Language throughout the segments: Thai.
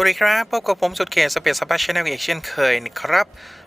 วัสดีครับ พบกับผมสุดเขตสเปซสปาชแนลอีกเช่นเคยนะครับ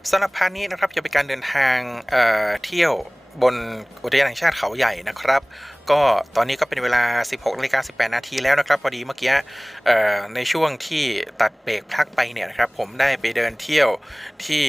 สำหรับพาร์ทนี้นะครับจะเป็นการเดินทางเเที่ยวบนอุทยานแห่งชาติเขาใหญ่นะครับ ก็ตอนนี้ก็เป็นเวลา 16นาฬิกา18 นาทีแล้วนะครับ พอดีเมื่อกี้ในช่วงที่ตัดเบรกพักไปเนี่ยนะครับผมได้ไปเดินเที่ยวที่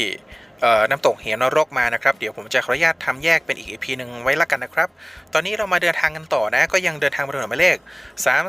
น้ำตกเหวนรกมานะครับ เดี๋ยวผมจะขออนุญาตทำแยกเป็นอีก EP หนึ่งไว้ละกันนะครับ ตอนนี้เรามาเดินทางกันต่อนะ ก็ยังเดินทางบนถนนหมายเลข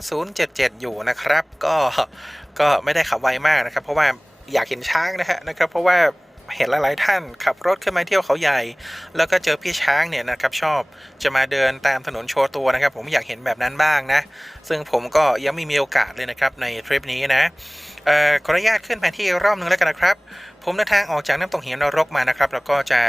3077 อยู่นะครับ ก็ ก็ไม่ได้ขับไวมากนะครับ เพราะว่าอยากเห็นช้างนะฮะนะครับ เพราะว่าเห็นหลายๆท่านขับรถขึ้นมาเที่ยวเขาใหญ่ แล้วก็เจอพี่ช้างเนี่ยนะครับชอบจะมาเดินตามถนนโชว์ตัวนะครับ ผมอยากเห็นแบบนั้นบ้างนะ ซึ่งผมก็ยังไม่มีโอกาสเลยนะครับในทริปนี้นะเออขออนุญาตขึ้นแผนที่รอบหนึงแล้วกันนะครับ ผมเดินทางออกจากน้ำตกเหวนรกมานะครับ แล้วก็จะ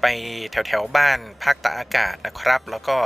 ไปแถวแถวๆบ้านพักตากอากาศนะครับ แล้วก็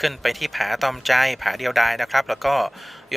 ขึ้นไปที่ผาตอมใจผาเดียวดายนะครับ แล้วก็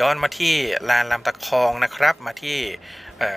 ย้อนมาที่ลานลำตะคองนะครับ มาที่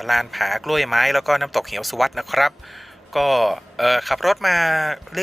ลานผากล้วยไม้ แล้วก็น้ำตกเหวสุวัสดนะครับ ก็ขับรถมา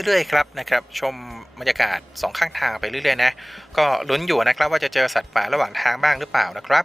เรื่อยๆครับนะครับชมบรรยากาศสองข้างทางไปเรื่อยๆนะก็ลุ้นอยู่นะครับว่าจะเจอสัตว์ป่าระหว่างทางบ้างหรือเปล่านะครับ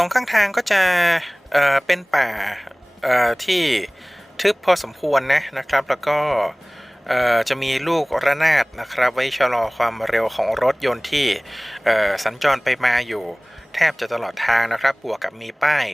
องข้างทางก็จะเอ่อเป็นป่าเอ่อที่ทึบพอสมควรนะนะครับ แล้วก็เอ่อจะมีลูกระนาดนะครับ ไว้ชะลอความเร็วของรถยนต์ที่เอ่อสัญจรไปมาอยู่แทบจะตลอดทางนะครับ บวกกับมีป้าย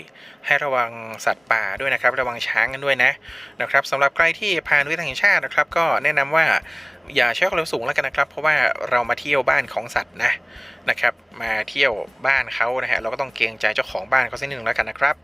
ให้ระวังสัตว์ป่าด้วยนะครับ ระวังช้างกันด้วยนะนะครับสำหรับใครที่ผ่านวิทยาแห่งชาตินะครับ ก็แนะนำว่า อย่าใช้ความเร็วสูงแล้วกันนะครับ เพราะว่าเรามาเที่ยวบ้านของสัตว์นะนะครับ มาเที่ยวบ้านเขานะฮะเราก็ต้องเกรงใจเจ้าของบ้านเขาสักนิดหนึ่งแล้วกันนะครับ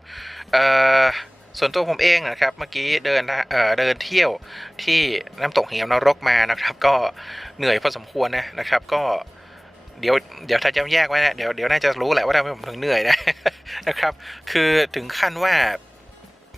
เอ่อส่วนตัวผมเองนะครับเมื่อกี้เดินเอ่อเดินเที่ยวที่น้ำตกเหวนรกมานะครับ ก็เหนื่อยพอสมควรนะนะครับ ก็เดี๋ยวเดี๋ยวถ้าจะแยกไว้นะเดี๋ยวเดี๋ยวน่าจะรู้แหละว่าทำไมผมถึงเหนื่อยนะนะครับ คือถึงขั้นว่า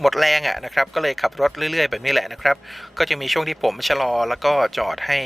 หมดแรงอะนะครับก็เลยขับรถเรื่อยๆ แบบนี้แหละนะครับ ก็จะมีช่วงที่ผมชะลอแล้วก็จอดให้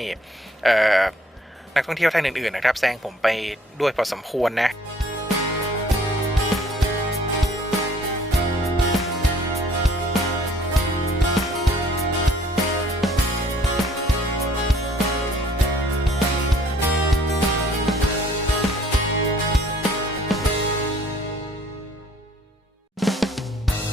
นักท่องเที่ยวท่านอื่นๆนะครับแซงผมไปด้วยพอสมควรนะ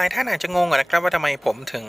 ลายๆท่านอาจจะงงนะครับว่าทำไมผมถึง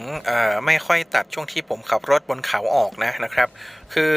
ไม่ค่อยตัดช่วงที่ผมขับรถบนเขาออกนะนะครับ คือ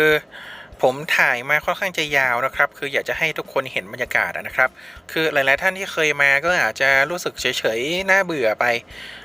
ผมถ่ายมาค่อนข้างจะยาวนะครับ คืออยากจะให้ทุกคนเห็นบรรยากาศนะครับ คือหลาย ๆ ท่านที่เคยมาก็อาจจะรู้สึกเฉย ๆ น่าเบื่อไป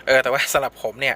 เออ แต่ว่าสำหรับผมเนี่ย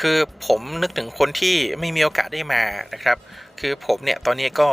คือผมนึกถึงคนที่ไม่มีโอกาสได้มานะครับ คือผมเนี่ยตอนนี้ก็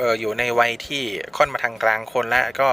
อออยู่ในวัยที่ค่อนมาทางกลางคนแล้วก็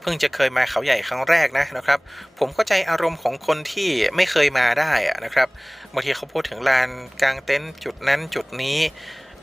เพิ่งจะเคยมาเขาใหญ่ครั้งแรกนะนะครับ ผมเข้าใจอารมณ์ของคนที่ไม่เคยมาได้นะครับบางทีเขาพูดถึงลานกลางเต็นท์จุดนั้นจุดนี้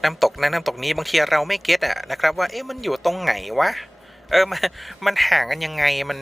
น้ำตกนั้นน้ำตกนี้บางทีเราไม่เก็ตอะนะครับว่าเอ๊ะมันอยู่ตรงไหนวะ เออมันมันห่างกันยังไงมัน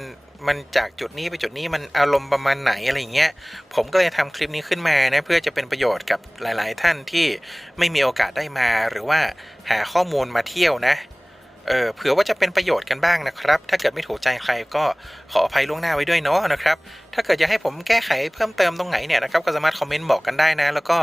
มันจากจุดนี้ไปจุดนี้มันอารมณ์ประมาณไหนอะไรอย่างเงี้ย ผมก็เลยทำคลิปนี้ขึ้นมานะเพื่อจะเป็นประโยชน์กับหลาย ๆ ท่านที่ไม่มีโอกาสได้มา หรือว่าหาข้อมูลมาเที่ยวนะเออเผื่อว่าจะเป็นประโยชน์กันบ้างนะครับ ถ้าเกิดไม่ถูกใจใครก็ขออภัยล่วงหน้าไว้ด้วยเนาะนะครับ ถ้าเกิดจะให้ผมแก้ไขเพิ่มเติมตรงไหนเนี่ยนะครับก็สามารถคอมเมนต์บอกกันได้นะ แล้วก็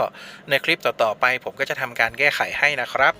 ในคลิปต่อ ๆ ไป ผมก็จะทำการแก้ไขให้นะครับ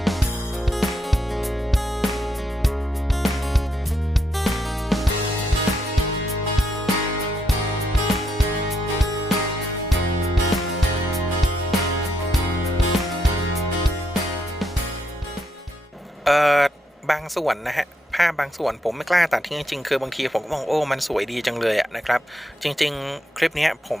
ส่วนนะฮะภาพบางส่วนผมไม่กล้าตัดทิ้งจริงๆคือบางทีผมก็มองโอ้มันสวยดีจังเลยอะนะครับ จริง ๆ คลิปนี้ผม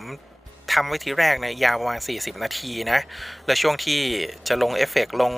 ทำไว้ทีแรกเนะยาวประมาณ 40 นาทีนะ แล้วช่วงที่จะลงเอฟเฟกต์ลง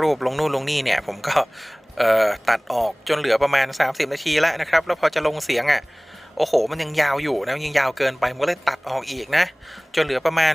รูปลงนู่นลงนี่เนี่ย ผมก็ตัดออกจนเหลือประมาณ 30 นาทีแล้วนะครับ แล้วพอจะลงเสียงอะโอ้โห มันยังยาวอยู่นะยังยาวเกินไปผมก็เลยตัดออกอีกนะ จนเหลือประมาณ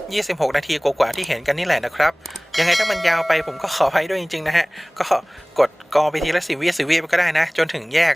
26 นาทีกว่าๆที่เห็นกันนี่แหละนะครับ ยังไงถ้ามันยาวไปผมก็ขออภัยด้วยจริงๆนะฮะ ก็กดกอไปทีละสิบวิสิบวิก็ได้นะ จนถึงแยก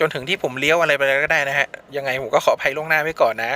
จนถึงที่ผมเลี้ยวอะไรไปแลยก็ได้นะฮะ ยังไงผมก็ขออภัยล่วงหน้าไว้ก่อนนะ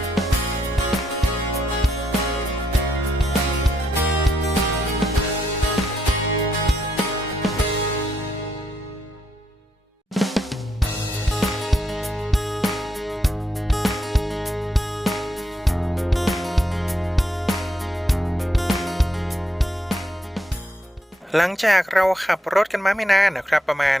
หลังจากเราขับรถกันมาไม่นานนะครับ ประมาณ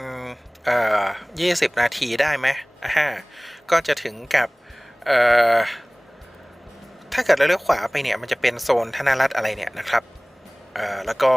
เอ่อ20 นาทีได้ไหมอ่าก็จะถึงกับเอ่อถ้าเกิดเราเลี้ยวขวาไปเนี่ยมันจะเป็นโซนธนารัฐอะไรเนี่ยนะครับเอ่อแล้วก็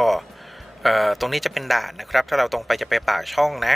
เอ่อตรงนี้จะเป็นด่านนะครับ ถ้าเราตรงไปจะไปปากช่องนะ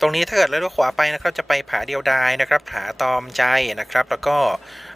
ตรงนี้ถ้าเกิดเราเลี้ยวขวาไปนะครับ จะไปผาเดียวดายนะครับ ผาตอมใจนะครับ แล้วก็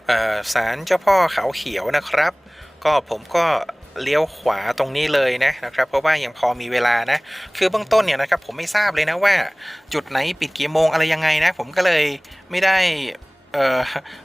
เอ่อศาลเจ้าพ่อเขาเขียวนะครับ ก็ผมก็ เลี้ยวขวาตรงนี้เลยนะนะครับ เพราะว่ายังพอมีเวลานะ คือเบื้องต้นเนี่ยนะครับผมไม่ทราบเลยนะว่า จุดไหนปิดกี่โมงอะไรยังไงนะ ผมก็เลยไม่ได้เออ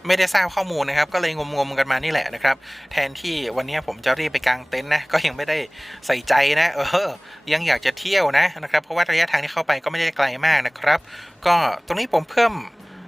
ไม่ได้ทราบข้อมูลนะครับ ก็เลยงมๆกันมานี่แหละนะครับ แทนที่วันนี้ผมจะรีบไปกางเต็นท์นะ ก็ยังไม่ได้ใส่ใจนะ เออ ยังอยากจะเที่ยวนะนะครับ เพราะว่าระยะทางที่เข้าไปก็ไม่ได้ไกลมากนะครับ ก็ตรงนี้ผมเพิ่ม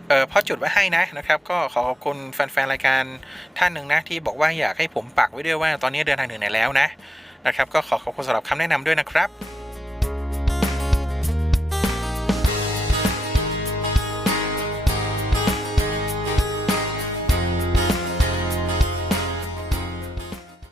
เออเพอจุดไว้ให้นะนะครับก็ขอขอบคุณแฟนๆรายการท่านหนึ่งนะที่บอกว่าอยากให้ผมปักไว้ด้วยว่าตอนนี้เดินทางถึงไหนแล้วนะนะครับก็ขอขอบคุณสำหรับคำแนะนำด้วยนะครับ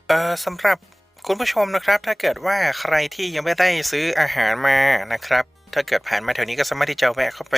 เอ่อสำหรับคุณผู้ชมนะครับถ้าเกิดว่าใครที่ยังไม่ได้ซื้ออาหารมานะครับ ถ้าเกิดผ่านมาแถวนี้ก็สามารถที่จะแวะเข้าไป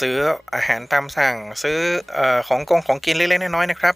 ซื้ออาหารตามสั่ง ซื้ออของกงของกินเล็กๆน้อยๆนะครับ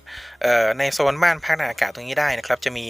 ในโซนบ้านพักตาอากาศตรงนี้ได้นะครับ จะมี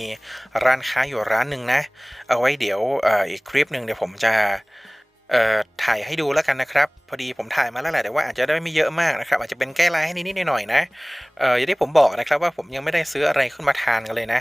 ร้านค้าอยู่ร้านหนึ่งนะ เอาไว้เดี๋ยวออีกคลิปหนึ่งเดี๋ยวผมจะถ่ายให้ดูแล้วกันนะครับ พอดีผมถ่ายมาแล้วแหละแต่ว่าอาจจะได้ไม่เยอะมากนะครับ อาจจะเป็นใกล้ไลน์ให้นิดๆหน่อยๆนะเอ่ออย่างที่ผมบอกนะครับว่าผมยังไม่ได้ซื้ออะไรขึ้นมาทานกันเลยนะ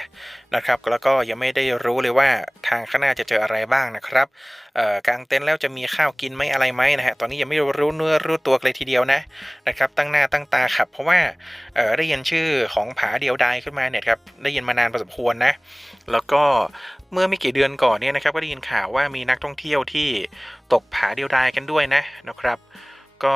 นะครับ แล้วก็ยังไม่ได้รู้เลยว่าทางข้างหน้าจะเจออะไรบ้างนะครับเอ่อกางเต็นท์แล้วจะมีข้าวกินไหมอะไรไหมนะฮะตอนนี้ยังไม่รู้เนื้อรู้ตัวเลยทีเดียวนะนะครับตั้งหน้าตั้งตาขับ เพราะว่าเอ่อได้ยินชื่อของผาเดียวดายขึ้นมาเนี่ยครับได้ยินมานานพอสมควรนะแล้วก็เมื่อไม่กี่เดือนก่อนเนี่ยนะครับก็ได้ยินข่าวว่ามีนักท่องเที่ยวที่ตกผาเดียวดายกันด้วยนะนะครับก็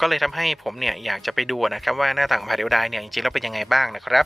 ก็เลยทำให้ผมเนี่ยอยากจะไปดูนะครับว่าหน้าต่างผาเดียวดเนี่ยจริงๆแล้วเป็นยังไงบ้างนะครับ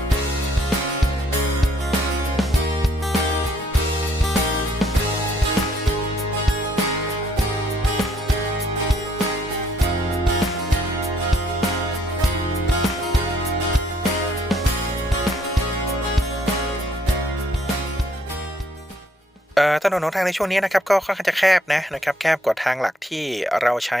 ในช่วงนี้นะครับก็ค่อนข้างจะแคบนะนะครับแคบกว่าทางหลักที่เราใช้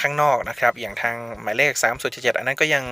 ข้างนอกนะครับ อย่างทางหมายเลข3077อันนั้นก็ยัง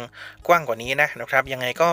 กว้างกว่านี้นะนะครับ ยังไงก็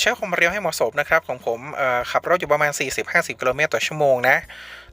ใช้ความเร็วให้เหมาะสมนะครับของผมขับรถอยู่ประมาณ 40-50 กิโลเมตรต่อชั่วโมงนะ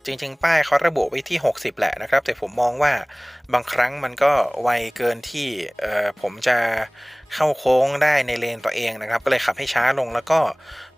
จริง ๆ ป้ายเขาระบุไว้ที่ 60 แหละนะครับ แต่ผมมองว่าบางครั้งมันก็ไวเกินที่ผมจะเข้าโค้งได้ในเลนตัวเองนะครับ ก็เลยขับให้ช้าลงแล้วก็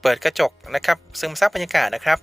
เปิดกระจกนะครับซึมซับบรรยากาศนะครับ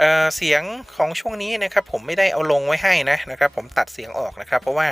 เเสียงของช่วงนี้นะครับผมไม่ได้เอาลงไว้ให้นะนะครับ ผมตัดเสียงออกนะครับ เพราะว่า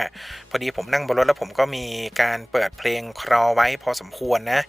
พอดีผมนั่งบนรถแล้วผมก็มีการเปิดเพลงคลอไว้พอสมควรนะ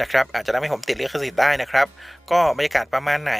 นะครับอาจจะทำให้ผมติดลิขสิทธิ์ได้นะครับ ก็บรรยากาศประมาณไหน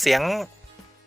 เสียง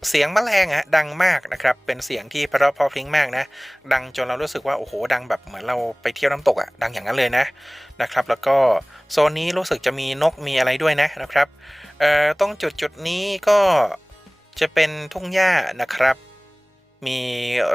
เสียงแมลงอะดังมากนะครับเป็นเสียงที่เพราะพราะพริ้งมากนะ ดังจนเรารู้สึกว่าโอ้โหดังแบบเหมือนเราไปเที่ยวน้ำตกอะดังอย่างนั้นเลยนะนะครับ แล้วก็โซนนี้รู้สึกจะมีนกมีอะไรด้วยนะนะครับเอ่อตรงจุดจุดนี้ก็จะเป็นทุ่งหญ้านะครับมี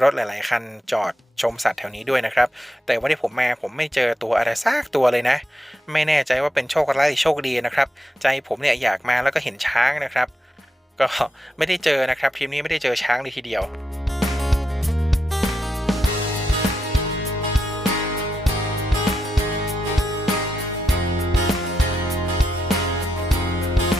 รถหลาย ๆ คันจอดชมสัตว์แถวนี้ด้วยนะครับ แต่ว่าที่ผมมาผมไม่เจอตัวอะไรซากตัวเลยนะ ไม่แน่ใจว่าเป็นโชคร้ายหรือโชคดีนะครับ ใจผมเนี่ยอยากมาแล้วก็เห็นช้างนะครับ ก็ไม่ได้เจอนะครับทีมนี้ไม่ได้เจอช้างเลยทีเดียว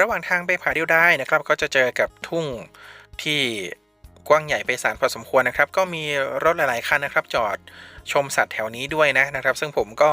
ระหว่างทางไปผาเดียวได้นะครับ ก็จะเจอกับทุ่งที่กว้างใหญ่ไพศาลพอสมควรนะครับ ก็มีรถหลาย ๆ คันนะครับ จอดชมสัตว์แถวนี้ด้วยนะนะครับ ซึ่งผมก็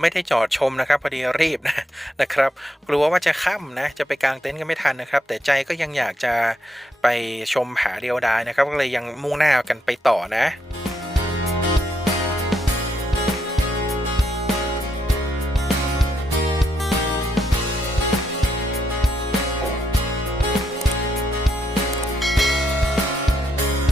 ไม่ได้จอดชมนะครับ พอดีรีบนะนะครับกลัวว่าจะค่ำนะจะไปกางเต็นท์กันไม่ทันนะครับ แต่ใจก็ยังอยากจะไปชมผาเดียวดายนะครับ ก็เลยยังมุ่งหน้ากันไปต่อนะ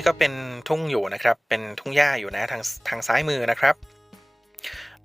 นี้ก็เป็นทุ่งอยู่นะครับ เป็นทุ่งหญ้าอยู่นะทางทางซ้ายมือนะครับ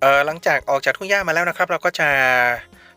เอ่อหลังจากออกจากทุ่งหญ้ามาแล้วนะครับ เราก็จะ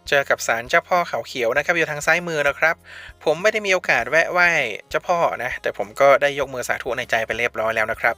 เจอกับศาลเจ้าพ่อเขาเขียวนะครับ อยู่ทางซ้ายมือนะครับ ผมไม่ได้มีโอกาสแวะไหว้เจ้าพ่อนะ แต่ผมก็ได้ยกมือสาธุในใจไปเรียบร้อยแล้วนะครับ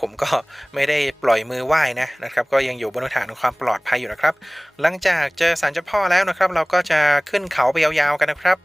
ผมก็ไม่ได้ปล่อยมือไหว้นะนะครับ ก็ยังอยู่บนฐานของความปลอดภัยอยู่นะครับ หลังจากเจอศาลเจ้าพ่อแล้วนะครับ เราก็จะขึ้นเขาไปยาวๆกันนะครับ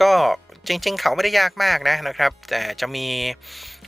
ก็จริง ๆ เขาไม่ได้ยากมากนะนะครับ แต่จะมี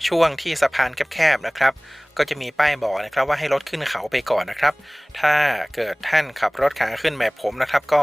ช่วงที่สะพานแคบๆนะครับ ก็จะมีป้ายบอกนะครับว่าให้รถขึ้นเขาไปก่อนนะครับ ถ้าเกิดท่านขับรถขาขึ้นแบบผมนะครับ ก็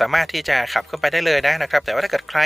สามารถที่จะขับขึ้นไปได้เลยได้นะครับ แต่ว่าถ้าเกิดใคร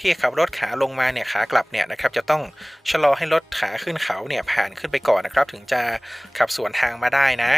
ที่ขับรถขาลงมาเนี่ยขากลับเนี่ยนะครับ จะต้องชะลอให้รถขาขึ้นเขาเนี่ยผ่านขึ้นไปก่อนนะครับ ถึงจะขับสวนทางมาได้นะ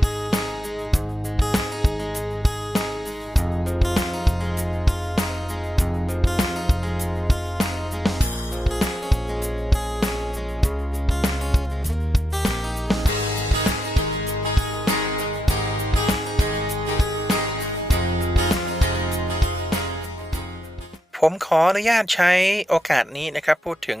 ผมขออนุญาตใช้โอกาสนี้นะครับพูดถึง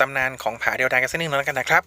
ตำนานของผาเดียวดายกันสักนิดนึงแล้วกันนะครับ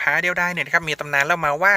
ผาเดียวดายเนี่ยนะครับมีตำนานเล่ามาว่า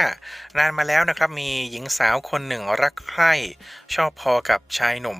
นานมาแล้วนะครับมีหญิงสาวคนหนึ่งรักใคร่ชอบพอกับชายหนุ่ม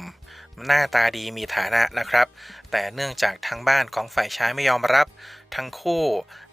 หน้าตาดีมีฐานะนะครับ แต่เนื่องจากทางบ้านของฝ่ายชายไม่ยอมรับ ทั้งคู่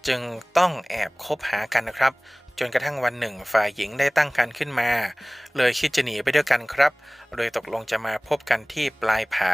จึงต้องแอบคบหากันนะครับ จนกระทั่งวันหนึ่งฝ่ายหญิงได้ตั้งครรภ์ขึ้นมา เลยคิดจะหนีไปด้วยกันครับ โดยตกลงจะมาพบกันที่ปลายผา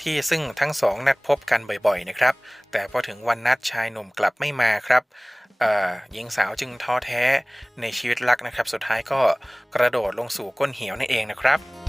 ที่ซึ่งทั้งสองนัดพบกันบ่อยๆนะครับ แต่พอถึงวันนัดชายหนุ่มกลับไม่มาครับหญิงสาวจึงท้อแท้ในชีวิตรักนะครับ สุดท้ายก็กระโดดลงสู่ก้นเหวนั่นเองนะครับ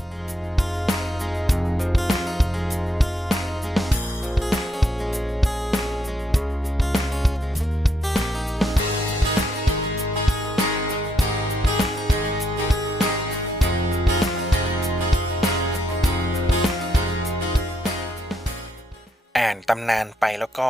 นตำนานไปแล้วก็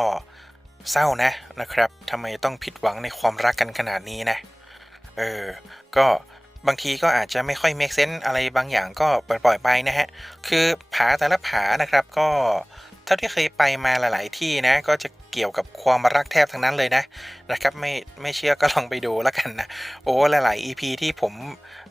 เศร้านะนะครับทำไมต้องผิดหวังในความรักกันขนาดนี้นะเออก็บางทีก็อาจจะไม่ค่อย make sense อะไรบางอย่างก็ปล่อยๆไปนะฮะ คือผาแต่ละผานะครับก็เท่าที่เคยไปมาหลาย ๆ ที่นะ ก็จะเกี่ยวกับความรักแทบทั้งนั้นเลยนะนะครับไม่ไม่เชื่อก็ลองไปดูแล้วกันนะโอ้หลาย ๆ EP ที่ผม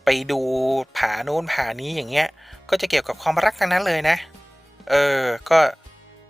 ไปดูผานู้นผานี้อย่างเงี้ย ก็จะเกี่ยวกับความรักทั้งนั้นเลยนะ เออก็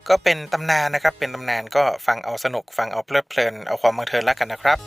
ก็เป็นตำนานนะครับ เป็นตำนานก็ฟังเอาสนุก ฟังเอาเพลิดเพลิน เอาความบันเทิงแล้วกันนะครับ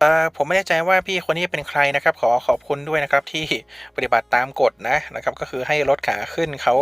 เอ่อผมไม่แน่ใจว่าพี่คนนี้เป็นใครนะครับ ขอขอบคุณด้วยนะครับที่ปฏิบัติตามกฎนะนะครับ ก็คือให้รถขาขึ้นเขา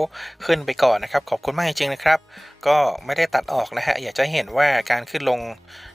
ขึ้นไปก่อนนะครับ ขอบคุณมากจริงๆนะครับ ก็ไม่ได้ตัดออกนะฮะอยากจะเห็นว่าการขึ้นลง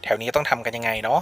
แถวนี้ต้องทำกันยังไงเนาะ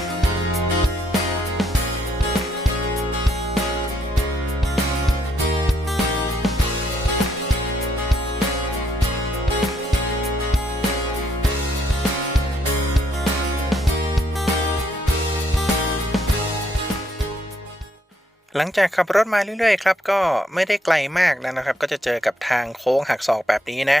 หลังจากขับรถมาเรื่อยๆครับก็ไม่ได้ไกลมากแล้วนะครับ ก็จะเจอกับทางโค้งหักศอกแบบนี้นะ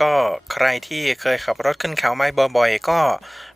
ก็ใครที่เคยขับรถขึ้นเขาไมาบ่อยๆ ก็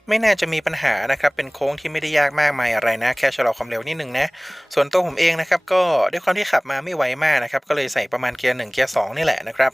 ไม่น่าจะมีปัญหานะครับ เป็นโค้งที่ไม่ได้ยากมากมายอะไรนะ แค่ชะลอความเร็วนิดนึงนะ ส่วนตัวผมเองนะครับ ก็ด้วยความที่ขับมาไม่ไวมากนะครับ ก็เลยใส่ประมาณเกียร์หนึ่งเกียร์สองนี่แหละนะครับ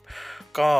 ก็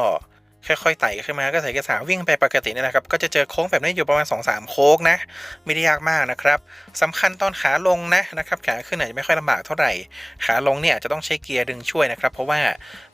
ค่อยๆไต่ขึ้นมาก็ใส่เกียร์สามวิ่งไปปกตินี่แหละครับก็จะเจอโค้งแบบนี้อยู่ประมาณ 2-3 โค้งนะไม่ได้ยากมากนะครับสำคัญตอนขาลงนะนะครับขาขึ้นอาจจะไม่ค่อยลำบากเท่าไหร่ ขาลงเนี่ยอาจจะต้องใช้เกียร์ดึงช่วยนะครับ เพราะว่า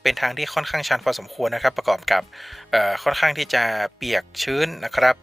เป็นทางที่ค่อนข้างชันพอสมควรนะครับ ประกอบกับเอ่อค่อนข้างที่จะเปียกชื้นนะครับ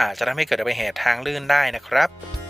อาจจะทำให้เกิดอุบัติเหตุทางลื่นได้นะครับ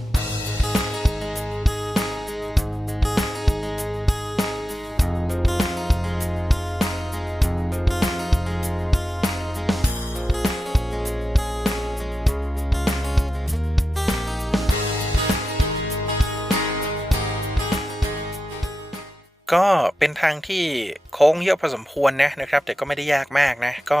ก็เป็นทางที่โค้งเยอะพอสมควรนะนะครับ แต่ก็ไม่ได้ยากมากนะ ก็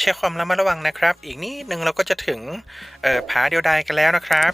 ใช้ความระมัดระวังนะครับ อีกนิดนึงเราก็จะถึงผาเดียวดายกันแล้วนะครับ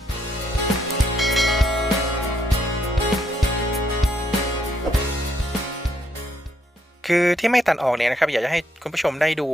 คือที่ไม่ตัดออกเนี่ยนะครับอยากจะให้คุณผู้ชมได้ดู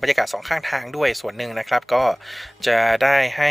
บรรยากาศสองข้างทางด้วยส่วนหนึ่งนะครับ ก็จะได้ให้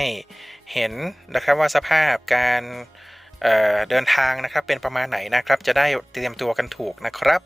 เห็นนะครับว่าสภาพการ เเดินทางนะครับเป็นประมาณไหนนะครับจะได้เตรียมตัวกันถูกนะครับ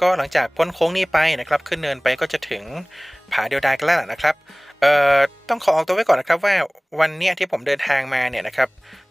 ก็หลังจากพ้นโค้งนี้ไปนะครับขึ้นเนินไปก็จะถึงผาเดียวดายกันแล้วนะครับต้องขอออกตัวไว้ก่อนนะครับว่าวันนี้ที่ผมเดินทางมาเนี่ยนะครับ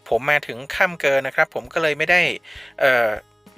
ผมมาถึงค่ำเกินนะครับ ผมก็เลยไม่ได้เ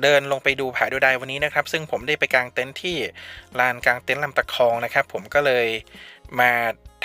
เดินลงไปดูผาเดียวดายวันนี้นะครับ ซึ่งผมได้ไปกางเต็นท์ที่ลานกางเต็นท์ลำตะคองนะครับ ผมก็เลยมา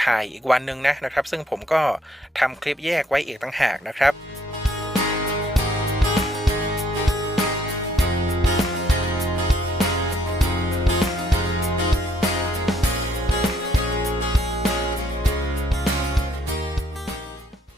ถ่ายอีกวันหนึ่งนะนะครับ ซึ่งผมก็ทำคลิปแยกไว้อีกต่างหากนะครับ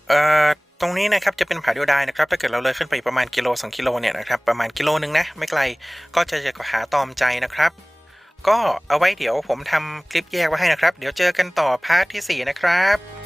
เอ่อตรงนี้นะครับจะเป็นผาเดียวดายนะครับถ้าเกิดเราเลยขึ้นไปอีกประมาณกิโล2กิโลเนี่ยนะครับประมาณกิโลนึงนะไม่ไกลก็จะจะหาตอมใจนะครับ ก็เอาไว้เดี๋ยวผมทำคลิปแยกไว้ให้นะครับ เดี๋ยวเจอกันต่อพาร์ทที่ 4 นะครับ